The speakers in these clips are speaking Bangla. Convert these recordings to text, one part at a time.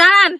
দাঁড়ান।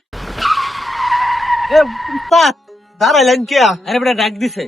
এ উস্তাদ দাঁড়াইলেন কে? আরে বেটা ডাক দিছে।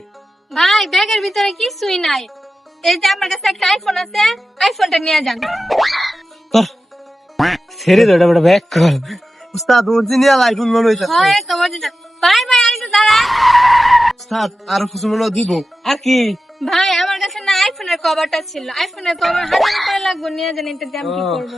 ভাই ব্যাগের ভিতরে কিছুই নাই। এই যে আমার কাছে একটা আইফোন আছে আইফোনটা নিয়ে যান। ছেড়ে দে ওটা বেটা কর উস্তাদ অরিজিনাল আইফোন মনে হইতাছে হয় ভাই ভাই আর একটু দাঁড়ান। উস্তাদ আরও কিছু মনে দিব? আর কি? ভাই আমার কাছে না আইফোনের কভারটা ছিল। আইফোনের কভার হাজার করে লাগবে নিয়ে যান এটা দিয়ে আমি কি। করব?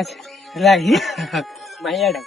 আচ্ছা লাগি মাইয়া ডাক।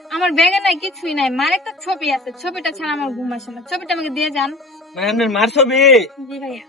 আমার ব্যাগে নাই কিছুই নাই। মার একটা ছবি আছে ছবিটা ছাড়া আমার ঘুম আসে না। ছবিটা আমাকে দিয়ে যান। মানে আপনার মার ছবি? জি ভাইয়া।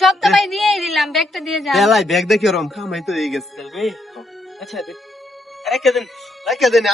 সব তো ভাই দিয়েই দিলাম ব্যাগটা দিয়ে যান। বেলায় ব্যাগ দেখি ওরম কামাই তো হয়ে গেছে। চলবে আচ্ছা দে। আরে কেদিন রাখা দেন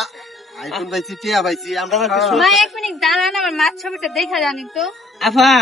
আইফোন পাইছি টিয়া পাইছি আমরা ভাই এক মিনিট দাঁড়ান আমার মার ছবিটা দেখা জানি তো। আফা।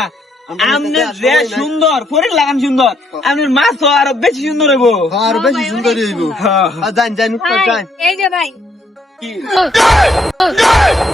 সুন্দর পরের লাগান সুন্দর। আপনার মাছ তো আরও বেশি সুন্দর হইব। হ্যাঁ, আরও বেশি সুন্দর হইব। সুন্দর। আর যান যান উস্তাদ ভাই যান। এই যে ভাই।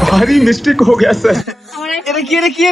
भारी मिस्टेक हो गया सर এটা কি রে কি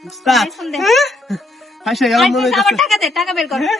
আচ্ছা। হ্যাঁ? হ্যাঁ, রে হ্যাঁ?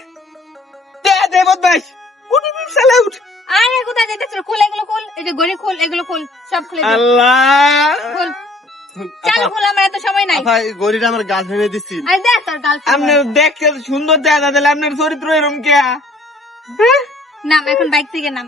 এগুলো খোল। সব খুলে আল্লাহ! খোল। খোল আমার এত সময় নাই। ভাই গড়িটা আমার গার্লফ্রেন্ডে দিছি। আরে দেখ তোর গার্লফ্রেন্ড সুন্দর দেখা তাহলে আপনার চরিত্র এরম কে নাম এখন বাইক থেকে নাম।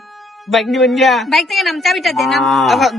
বাইক নিবেন গিয়া? বাইক থেকে নাম চাবিটা দে নাম।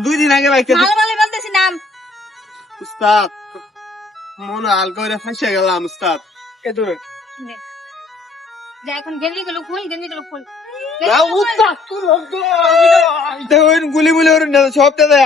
দুই দিন আগে বাইক ভালো ভালো বলতেছি নাম। উস্তাদ মনে করে ফাঁসে গেলাম উস্তাদ। এখনগুলো খুলগুলো খুল না সব দাদা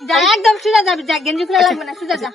যা একদম সোজা যাবি যা গেঞ্জি খুলে লাগবে না সোজা যা।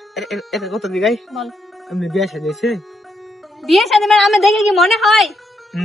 এটা কত দিগাই বল। আপনি বিয়ে সাজিয়েছে বিয়ে শাদী মানে আমি দেখে কি মনে হয়?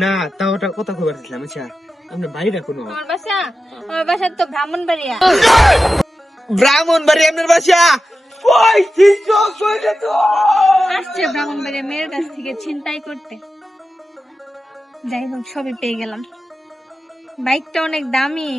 না তা ওটা কথা খবর দিলাম আচ্ছা। আপনার বাড়িটা কোনো। আমার বাসা? আমার বাসা তো ব্রাহ্মণ বাড়িয়া ব্রাহ্মণ বাড়ি আপনার বাসা ছয়টা তো। আসছে ব্রাহ্মণ বাড়িয়া মেয়ের কাছ থেকে ছিনতাই করতে। যাই হোক সবই পেয়ে গেলাম। বাইকটা অনেক দামি।